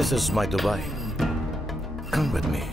This is my Dubai. Come with me.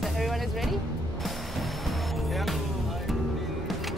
So everyone is ready?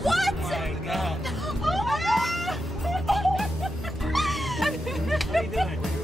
What? Oh my god! Oh How you doing?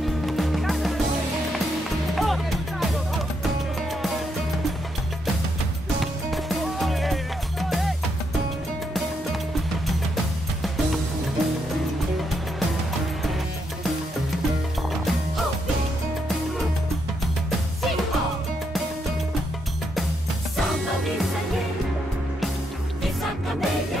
Ready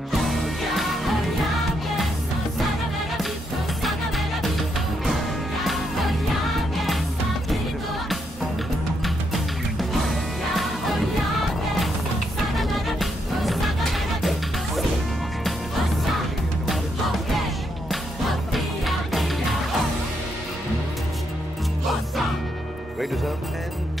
to serve? And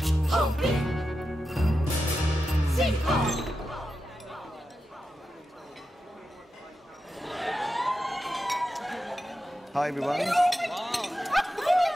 Hi everyone.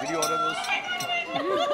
Did you order this?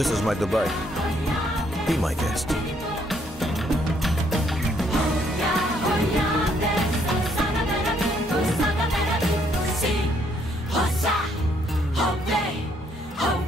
This is my Dubai. Be my guest.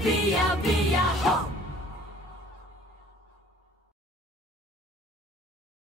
Via, via, ho!